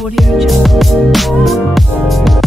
Audio Jungle.